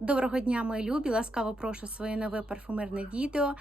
Доброго дня, мої любі! Ласкаво прошу своє нове парфумерне відео.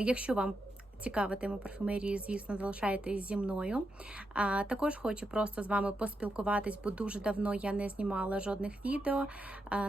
Якщо вам цікава тема парфумерії, звісно, залишайтесь зі мною. А, Також хочу просто з вами поспілкуватись, бо дуже давно я не знімала жодних відео,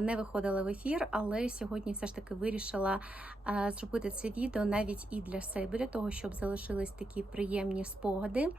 не виходила в ефір, але сьогодні все ж таки вирішила зробити це відео навіть і для себе, для того, щоб залишились такі приємні спогади.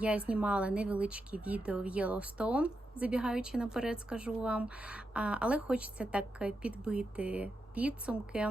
Я знімала невеличкі відео в Yellowstone, забігаючи наперед, скажу вам. Але хочеться так підбити підсумки.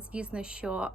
Звісно, що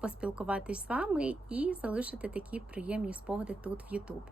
поспілкуватись з вами і залишити такі приємні спогади тут в YouTube.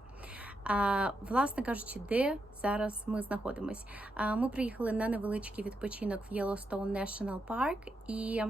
А, Власне кажучи, де зараз ми знаходимось? А, Ми приїхали на невеличкий відпочинок в Yellowstone National Park і.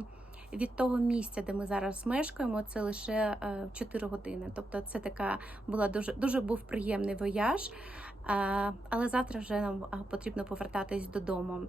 Від того місця, де ми зараз мешкаємо, це лише е, 4 години. Тобто, це така була дуже дуже був приємний вояж. Але завтра вже нам потрібно повертатись додому.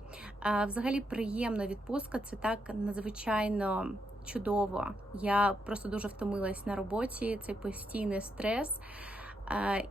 Взагалі, приємна відпустка це так надзвичайно чудово. Я просто дуже втомилась на роботі. Це постійний стрес.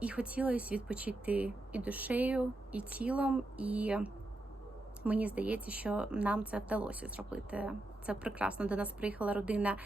І хотілося відпочити і душею, і тілом. І мені здається, що нам це вдалося зробити. Це прекрасно. До нас приїхала родина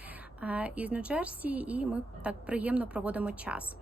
із Нью-Джерсі, і ми так приємно проводимо час.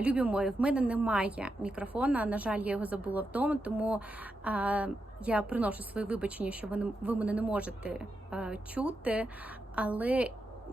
Любі мої, в мене немає мікрофона. На жаль, я його забула вдома, тому я приношу свої вибачення, що ви, мене не можете чути. Але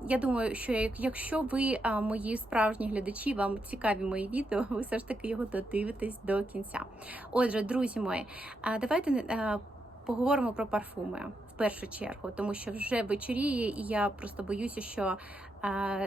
я думаю, що якщо ви, мої справжні глядачі, вам цікаві мої відео, ви все ж таки його додивитесь до кінця. Отже, друзі мої, давайте а, поговоримо про парфуми в першу чергу, тому що вже вечоріє, і я просто боюся, що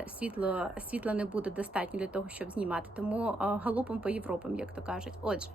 світло, світла не буде достатньо для того, щоб знімати. Тому а, галопом по Європам, як то кажуть. Отже,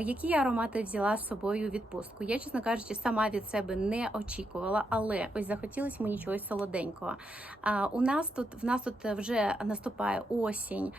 які я аромати взяла з собою відпустку? Я, чесно кажучи, сама від себе не очікувала, але ось захотілося мені чогось солоденького. У нас тут в нас тут вже наступає осінь,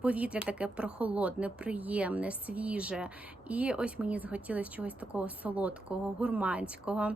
повітря таке прохолодне, приємне, свіже. І ось мені захотілося чогось такого солодкого, гурманського.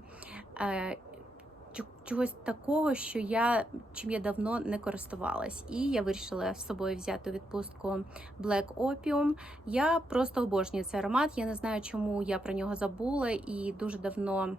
Чо- Чогось такого, що я чим я давно не користувалась, і я вирішила з собою взяти відпустку Black Opium. Я просто обожнюю цей аромат. Я не знаю, чому я про нього забула і дуже давно.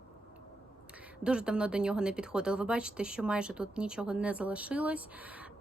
Дуже давно до нього не підходила. Ви бачите, що майже тут нічого не залишилось.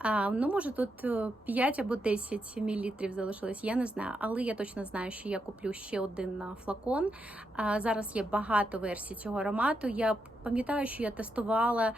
А, ну, може, тут е, 5 або 10 мл залишилось, я не знаю. Але я точно знаю, що я куплю ще один флакон. А, зараз є багато версій цього аромату. Я пам'ятаю, що я тестувала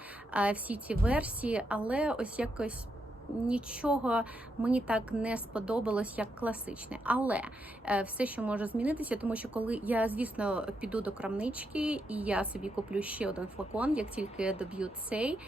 всі ці версії, але ось якось. Нічого мені так не сподобалось, як класичне. Але е, все, що може змінитися, тому що коли я, звісно, піду до крамнички і я собі куплю ще один флакон, як тільки доб'ю цей.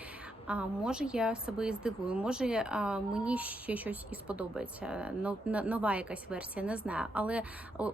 А може я себе і здивую, може а, мені ще щось і сподобається. но- Нова якась версія, не знаю. Але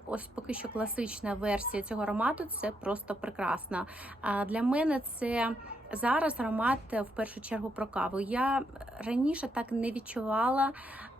ось поки що класична версія цього аромату це просто прекрасно. А для мене це зараз аромат е, в першу чергу про каву. Я раніше так не відчувала.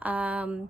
ем,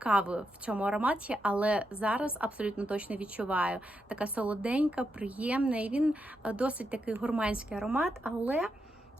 Кави в цьому ароматі, але зараз абсолютно точно відчуваю. Така солоденька, приємна, і він е, досить такий гурманський аромат, але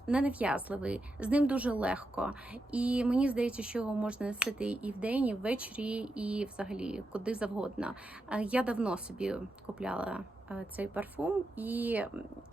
не нав'язливий, з ним дуже легко. І мені здається, що його можна носити і вдень, і ввечері, і взагалі куди завгодно. Я давно собі купляла е, цей парфум, і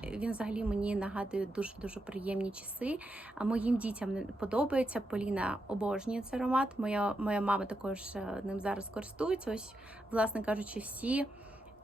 він взагалі мені нагадує дуже дуже приємні часи. Моїм дітям подобається. Поліна обожнює цей аромат. Моя моя мама також е, ним зараз користується. Ось, власне кажучи, всі.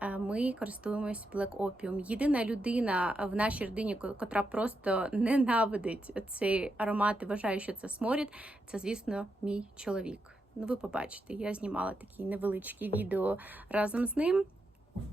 Ми користуємось Black Opium. Єдина людина в нашій родині, котра просто ненавидить цей аромат і вважає, що це сморід, це, звісно, мій чоловік. Ну, ви побачите, я знімала такі невеличкі відео разом з ним.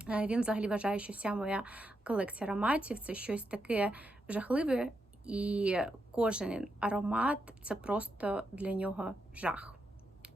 Він взагалі вважає, що вся моя колекція ароматів це щось таке жахливе, і кожен аромат це просто для нього жах.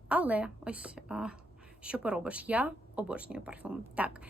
Але ось що поробиш, я обожнюю парфум. Так,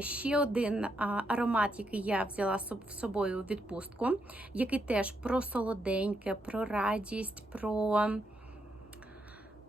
ще один аромат, який я взяла з собою у відпустку, який теж про солоденьке, про радість, про.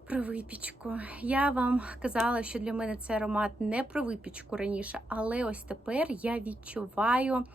Про випічку. Я вам казала, що для мене цей аромат не про випічку раніше, але ось тепер я відчуваю,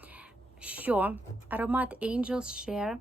що аромат Angel's Share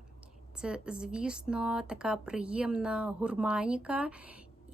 це, звісно, така приємна гурманіка.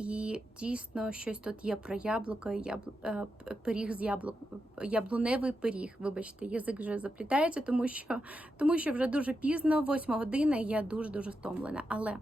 І дійсно щось тут є про яблуко, і яблу... е, пиріг з яблук, яблуневий пиріг. Вибачте, язик вже заплітається, тому що, тому що вже дуже пізно, 8 година, і я дуже дуже втомлена. Але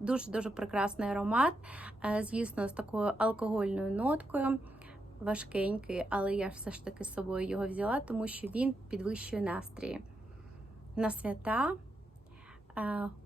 дуже дуже прекрасний аромат. е, Звісно, з такою алкогольною ноткою. Важкенький, але я все ж таки з собою його взяла, тому що він підвищує настрій на свята.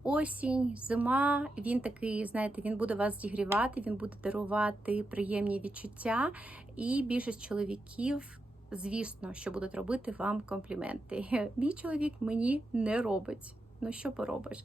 Осінь, зима, він такий, знаєте, він буде вас зігрівати, він буде дарувати приємні відчуття. І більшість чоловіків, звісно, що будуть робити вам компліменти. Мій чоловік мені не робить. Ну що поробиш?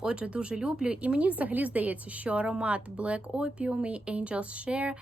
Отже, дуже люблю. І мені взагалі здається, що аромат Black Opium і Angel's Share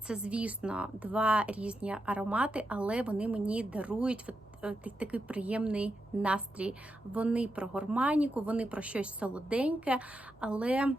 це, звісно, два різні аромати, але вони мені дарують такий приємний настрій. Вони про гурманіку, вони про щось солоденьке, але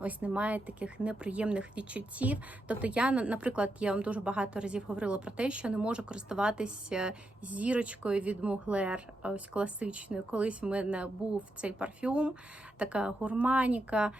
ось немає таких неприємних відчуттів. Тобто, я, наприклад, я вам дуже багато разів говорила про те, що не можу користуватися зірочкою від Муглер, ось класичною. Колись в мене був цей парфюм, така гурманіка.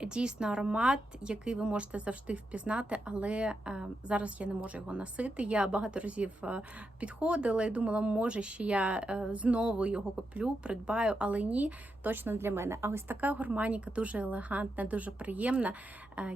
Дійсно аромат, який ви можете завжди впізнати, але е, зараз я не можу його носити. Я багато разів е, підходила і думала, може, ще я е, знову його куплю, придбаю, але ні, точно для мене. А ось така гурманіка дуже елегантна, дуже приємна.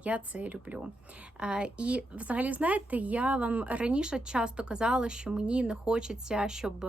Я це люблю. І взагалі, знаєте, я вам раніше часто казала, що мені не хочеться, щоб.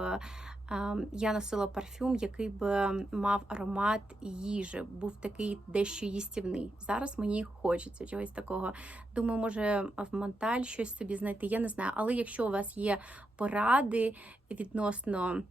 Ем, Я носила парфюм, який би мав аромат їжі, був такий дещо їстівний. Зараз мені хочеться чогось такого. Думаю, може в Монталь щось собі знайти. Я не знаю. Але якщо у вас є поради відносно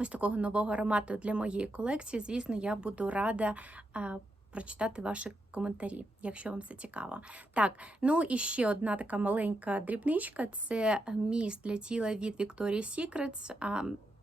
ось такого нового аромату для моєї колекції, звісно, я буду рада. е, Прочитати ваші коментарі, якщо вам це цікаво. Так, ну і ще одна така маленька дрібничка це міст для тіла від Victoria's Secrets.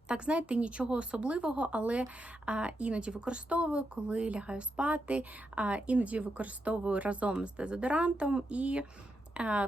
Так, знаєте, нічого особливого, але а, іноді використовую, коли лягаю спати, а, іноді використовую разом з дезодорантом і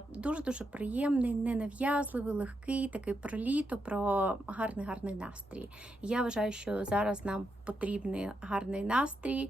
дуже-дуже приємний, ненав'язливий, легкий, такий про літо, про гарний гарний настрій. Я вважаю, що зараз нам потрібний гарний настрій.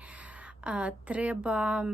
Треба.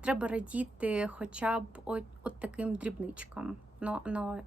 Треба радіти хоча б от, от таким дрібничкам. Ну, ну,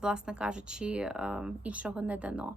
власне кажучи, е, іншого не дано.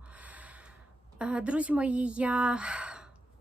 Е, Друзі мої, я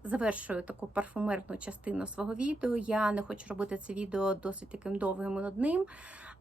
завершую таку парфумерну частину свого відео. Я не хочу робити це відео досить таким довгим і нудним.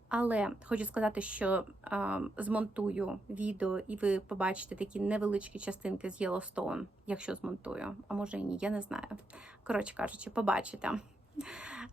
Але хочу сказати, що е, змонтую відео, і ви побачите такі невеличкі частинки з Yellowstone, якщо змонтую, а може і ні, я не знаю. Коротше кажучи, побачите.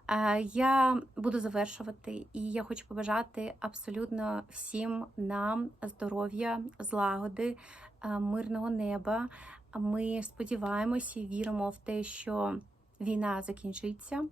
Е, Я буду завершувати, і я хочу побажати абсолютно всім нам здоров'я, злагоди, е, мирного неба. Ми сподіваємося і віримо в те, що війна закінчиться.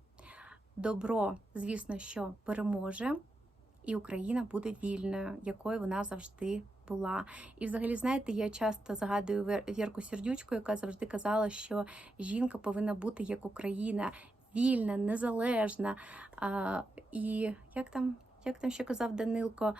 Добро, звісно, що переможе, і Україна буде вільною, якою вона завжди була. І, взагалі, знаєте, я часто згадую Вірку Сердючку, яка завжди казала, що жінка повинна бути як Україна, вільна, незалежна. А, і як там, як там ще казав Данилко?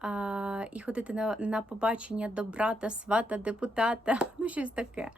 А, і ходити на, на побачення до брата, свата, депутата, ну щось таке.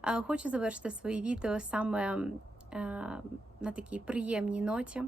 А, хочу завершити своє відео саме е, на такій приємній ноті.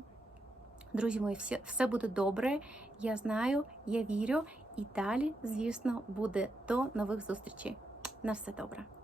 Друзі мої, все, все буде добре. Я знаю, я вірю. І далі, звісно, буде до нових зустрічей. На все добре.